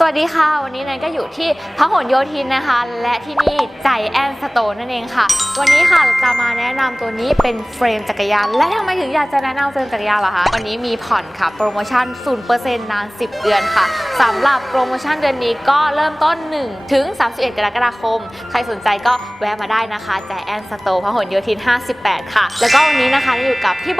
สวัสดีค่ะ วันนี้แนนก็อยู่ที่พหลโยธินนะคะ และที่นี่ใจแอนสโตนนั่นเองค่ะ วันนี้ค่ะจะมาแนะนำตัวนี้เป็นเฟรมจักรยาน และทำไมถึงอยากจะแนะนำเฟรมจักรยานเหรอคะ วันนี้มีผ่อนค่ะ โปรโมชั่น 0%นาน 10 เดือนค่ะสำหรับโปรโมชั่นเดือนนี้ก็เริ่มต้น 1 ถึง 31 กรกฎาคม ใครสนใจก็แวะมาได้นะคะใจแอนสโตพหลโยธิน 58 ค่ะ แล้วก็วันนี้นะคะอยู่กับพี่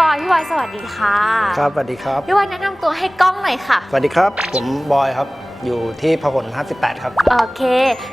บอยพี่บอยสวัสดีค่ะ ครับสวัสดีครับพี่บอยแนะนำตัวให้กล้องหน่อยค่ะ สวัสดีครับ ผมบอยครับ อยู่ที่พหล58 ครับ โอเค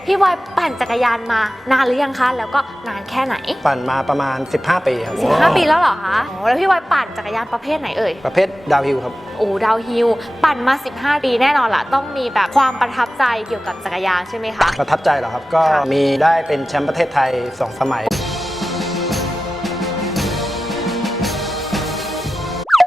พี่บอยปั่นจักรยานมานานหรือยังคะ แล้วก็นานแค่ไหน ปั่นมาประมาณ 15 ปีครับ15 ปีแล้วเหรอคะอ๋อแล้วพี่บอยปั่นจักรยานประเภทไหนเอ่ย ประเภทดาวฮิลครับ โอ้ดาวฮิลปั่นมา 15 ปีแน่นอนล่ะต้องมีแบบความประทับใจเกี่ยวกับจักรยานใช่ไหมคะ ประทับใจเหรอครับ ก็ค่ะมีได้เป็นแชมป์ประเทศไทย 2 สมัย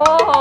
โอ้โห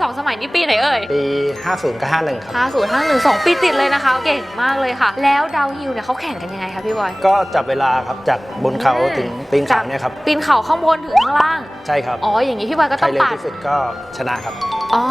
สองสมัยนี้ปีไหนเอ่ย ปี 50 กับ 51 ครับ 50 51 2 ปีติดเลยนะคะ เก่งมากเลยค่ะ แล้วดาวฮิลเนี่ยเขาแข่งกันยังไงคะพี่บอย ก็จับเวลาครับจากบนเขาอืมถึงตีนเขาเนี่ยครับ ปีนเขาข้างบนถึงข้างล่าง ใช่ครับ อ๋อ อย่างนี้พี่บอยก็ใครต้องเร็วปั่น ที่สุดก็ชนะครับ อ๋อ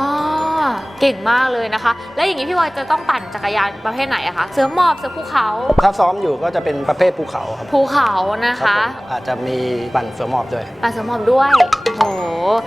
เก่งมากเลยนะคะ แล้วอย่างนี้พี่บอยจะต้องปั่นจักรยานประเภทไหนอะคะ เสือหมอบ เสือภูเขา ถ้าซ้อมอยู่ก็จะเป็นประเภทภูเขาครับภูเขานะครัคะผมอาจจะมีปั่นเสือหมอบด้วย ปั่นเสือหมอบด้วย โอ้โห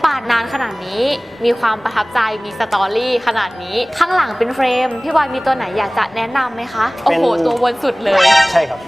ปั่นนานข นาดนี้มีความประทับใจมีสตอรี่ขนาดนี้ข้างหลังเป็นเฟรมพี่บอยมีตัวไหนอยากจะแนะนำไหมคะโอ้โหเป็นตัวบนสุดเลยใช่ครับ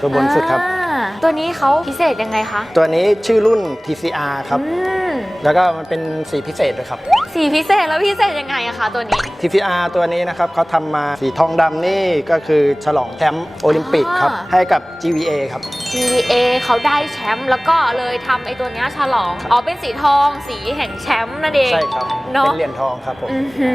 ตัวบนสุดครับอ่าตัวนี้เขาพิเศษยังไงคะ ตัวนี้ชื่อรุ่น TCR ครับอืมแล้วก็มันเป็นสีพิเศษด้วยครับ สีพิเศษแล้วพิเศษยังไงอะคะตัวนี้ TCR ตัวนี้นะครับเขาทำมาสีทองดำนี่ก็คือฉลองแชมป์โอลิมปิกครับ อ่า ให้กับ GVA ครับ GVA เขาได้แชมป์แล้วก็เลยทำไอ้ตัวเนี้ยฉลอง อ๋อเป็นสีทองสีแห่งแชมป์นั่นเองใช่ครับ เนาะเป็นเหรียญทองครับผม อื้อหื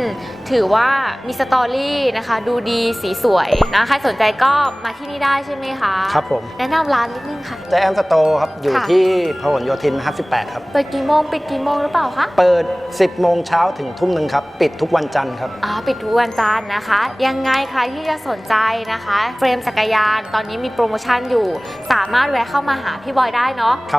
อถือว่ามีสตอรี่นะคะ ดูดีสีสวยนะใครสนใจก็มาที่นี่ได้ใช่ไหมคะครับผม แนะนำร้านนิดนึงค่ะ ใจแอนสโตครับ อยู่ค่ะ ที่พหลโยธิน 58 ครับ เปิดกี่โมงปิดกี่โมงหรือเปล่าคะ เปิด 10 โมงเช้าถึงทุ่มหนึ่งครับ ปิดทุกวันจันทร์ครับ อ๋อปิดทุกวันจันทร์นะคะ ยังไงใครที่จะสนใจนะคะ เฟรมจักรยานตอนนี้มีโปรโมชั่นอยู่ สามารถแวะเข้ามาหาพี่บอยได้เนาะครั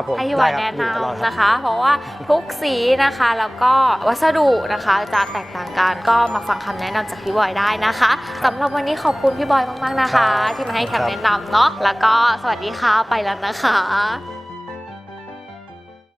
บผมให้พี่บอยได้แนะครับอยู่ตลอดครับ นำนะคะ เพราะว่าทุกสีนะคะแล้วก็วัสดุนะคะจะแตกต่างกันก็มาฟังคำแนะนำจากพี่บอยได้นะคะสำหรับวันนี้ขอบคุณพี่บอยมากๆนะคะ ที่มาให้คำแนะนำเนาะแล้วก็สวัสดีค่ะไปแล้วนะคะ